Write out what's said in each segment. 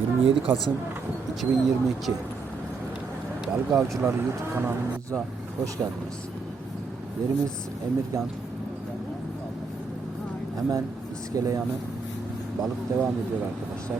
27 Kasım 2022 Balık Avcıları YouTube kanalımıza hoş geldiniz. Yerimiz Emirgan. Hemen iskele yanı balık devam ediyor arkadaşlar.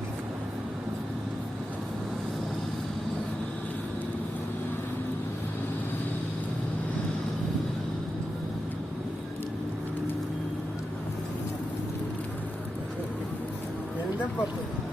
Elinden patladı.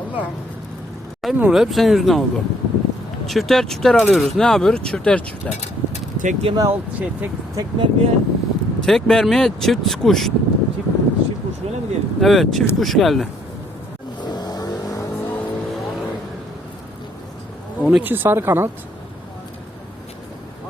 Vallahi. Ol hep senin yüzünden oldu. Çifter çifter alıyoruz. Ne yapıyoruz? Çifter çifter. Tek yeme ol- şey tek tek mermiye Tek mermiye çift kuş. çift çift kuş öyle mi diyelim? Evet çift kuş geldi. 12 sarı kanat.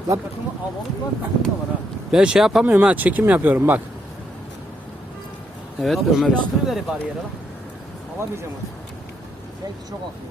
Lan Takımı avalık var takım da var ha. ben şey yapamıyorum ha çekim yapıyorum bak. Evet Ömer Usta. bak. Alamayacağım artık. Belki çok atıyor.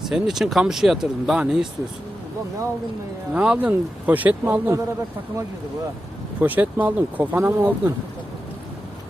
Senin için kamışı yatırdım. Daha ne istiyorsun? Ulan ne aldın ben ya? Ne aldın? Poşet mi Onunla aldın? beraber takıma girdi bu ha. Poşet mi aldın? Kofana mı aldın?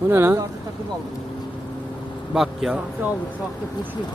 Bu ne lan? Artık takım aldım. Bak ya. Sahte aldık. Sahte kurşun.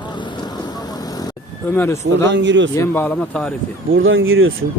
Ömer Usta'dan Buradan giriyorsun. yem bağlama tarifi. Buradan giriyorsun.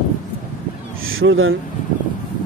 Şuradan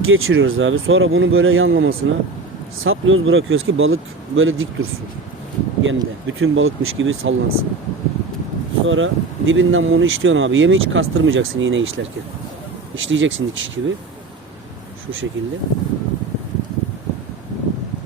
geçiriyoruz abi. Sonra bunu böyle yanlamasına saplıyoruz bırakıyoruz ki balık böyle dik dursun. Yemde. Bütün balıkmış gibi sallansın. Sonra dibinden bunu işliyorsun abi. Yemi hiç kastırmayacaksın iğne işlerken. İşleyeceksin dikiş gibi. Şu şekilde.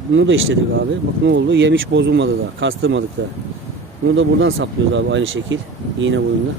Bunu da işledik abi. Bak ne oldu? Yem hiç bozulmadı daha. Kastırmadık daha. Bunu da buradan saplıyoruz abi aynı şekil. İğne boyunda.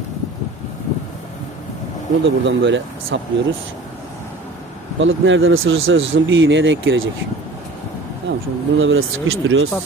Bunu da buradan böyle saplıyoruz. Balık nereden ısırırsa ısırsın bir iğneye denk gelecek. Tamam şimdi bunu da böyle sıkıştırıyoruz. Bak.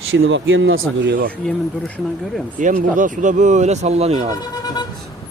Şimdi bak yem nasıl duruyor bak. Şu yemin duruşunu görüyor musun? Yem Kitap burada gibi. suda böyle sallanıyor abi.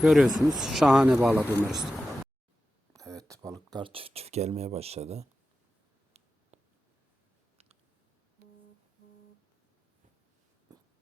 Görüyorsunuz. Şahane bağladı Ömer Usta. Evet balıklar çift çift gelmeye başladı.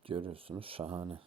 Görüyorsunuz şahane.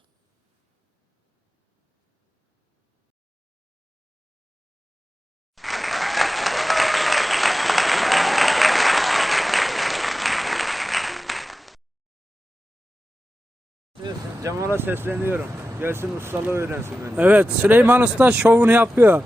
Cemal'a sesleniyorum. Gelsin ustalığı öğrensin beni. Evet Süleyman Usta şovunu yapıyor.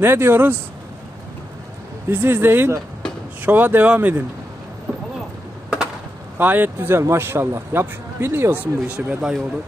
Ne diyoruz? Bizi izleyin. Şova devam edin. Gayet güzel maşallah. Yap biliyorsun bu işi be dayıoğlu.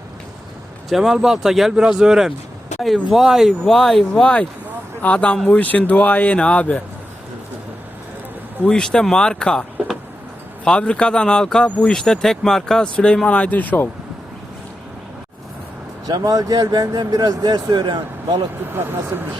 Cemal Balta gel biraz öğren. Vay vay vay vay. Adam bu işin duayeni abi. Bu işte marka. Fabrikadan halka bu işte tek marka Süleyman Aydın Show. Cemal gel benden biraz ders öğren. Balık tutmak nasılmış?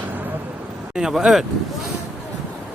Evet.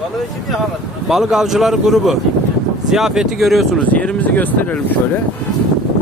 Balığı kim yakaladı? Balık avcıları grubu. Ziyafeti görüyorsunuz. Yerimizi gösterelim şöyle.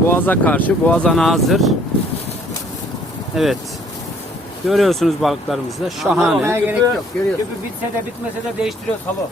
Boğaza karşı. Boğaza nazır. Evet. Görüyorsunuz balıklarımızı da. Şahane. gerek yok. Görüyorsun. Küpü bitse de bitmese de değiştiriyoruz halo.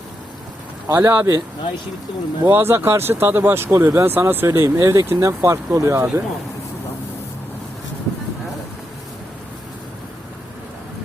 Ali abi Daha işi bitti bunun. Boğaza karşı tadı başka oluyor. Ben sana söyleyeyim. Evdekinden farklı oluyor abi.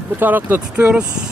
Bu tarafta tutuyoruz.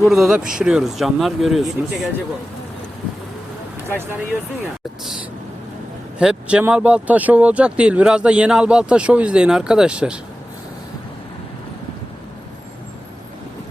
Burada da pişiriyoruz canlar görüyorsunuz. Yedikçe gelecek o. Birkaç tane yiyorsun ya. Hep Cemal Balta Show olacak değil. Biraz da Yeni Al Balta Show izleyin arkadaşlar.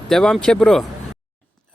Devam ke bro.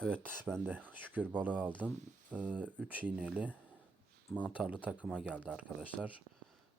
Evet ben de şükür balığı aldım. 3 iğneli mantarlı takıma geldi arkadaşlar.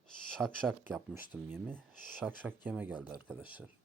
Şak şak yapmıştım yemi. Şak şak yeme geldi arkadaşlar.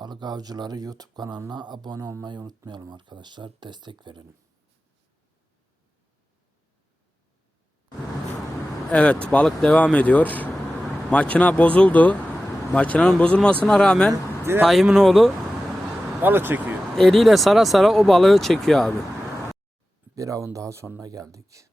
Balık Avcıları YouTube kanalına abone olmayı unutmayalım arkadaşlar. Destek verelim. Evet balık devam ediyor. Makina bozuldu. Makinenin bozulmasına rağmen Tayyip'in oğlu Balık çekiyor. eliyle sara sara o balığı çekiyor abi. Bir avın daha sonuna geldik.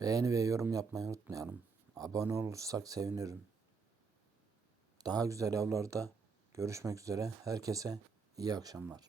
Beğeni ve yorum yapmayı unutmayalım. Abone olursak sevinirim. Daha güzel avlarda görüşmek üzere. Herkese iyi akşamlar.